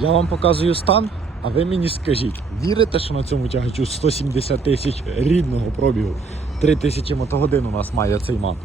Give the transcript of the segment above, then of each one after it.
Я вам показую стан, а ви мені скажіть, вірите, що на цьому тягачу 170 тисяч рідного пробігу, 3 тисячі мотогодин у нас має цей ман.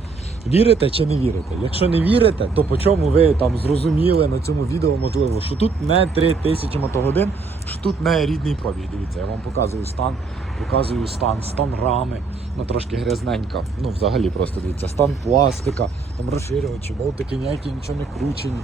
Вірите чи не вірите? Якщо не вірите, то по чому ви там зрозуміли на цьому відео, можливо, що тут не 3 тисячі мотогодин, що тут не рідний пробіг. Дивіться, я вам показую стан, показую стан, стан рами, ну трошки грязненька. Ну, взагалі просто дивіться, стан пластика, там розширювачі, болтики ніякі нічого не кручені.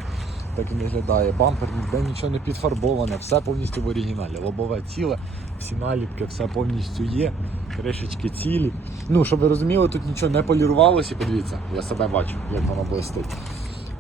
Так і виглядає. Бампер ніде нічого не підфарбоване, все повністю в оригіналі. Лобове ціле, всі наліпки, все повністю є. Кришечки цілі. Ну, щоб ви розуміли, тут нічого не полірувалося. Подивіться, я себе бачу, як воно блистить.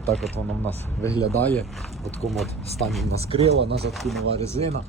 Так от воно в нас виглядає. От такому от стані в нас крила, назад нова резина.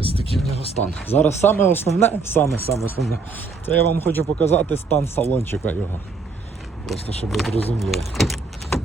Ось такий в нього стан. Зараз саме основне, саме саме основне, це я вам хочу показати стан салончика його. Просто щоб ви зрозуміли.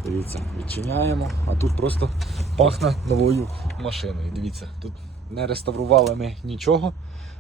Дивіться, відчиняємо, а тут просто пахне новою машиною. Дивіться, тут не реставрували ми нічого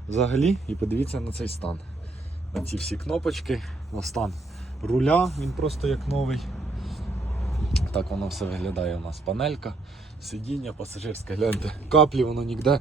взагалі. І подивіться на цей стан. На ці всі кнопочки, на стан руля, він просто як новий. Так воно все виглядає у нас. Панелька, сидіння, пасажирське, гляньте. Каплі воно ніде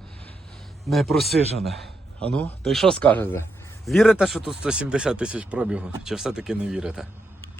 не просижене. А ну, то й що скажете? Вірите, що тут 170 тисяч пробігу? Чи все-таки не вірите?